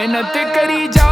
ਮਿਹਨਤ ਕਰੀ ਜਾ,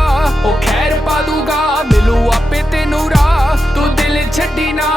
ਉਹ ਖੈਰ ਪਾ ਦੂਗਾ, ਮਿਲੂ ਆਪੇ ਤੈਨੂੰ ਰਾਹ, ਤੂੰ ਦਿਲ ਛੱਡੀ ਨਾ।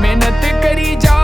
ਮਿਹਨਤ ਕਰੀ ਜਾ,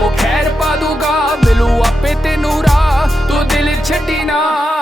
ਉਹ ਖੈਰ ਪਾ ਦੂਗਾ, ਮਿਲੂ ਆਪੇ ਤੈਨੂੰ ਰਾਹ, ਤੂੰ ਦਿਲ ਛੱਡੀ ਨਾ।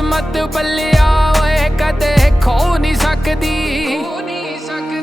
ਮਿਹਨਤ ਤੋਂ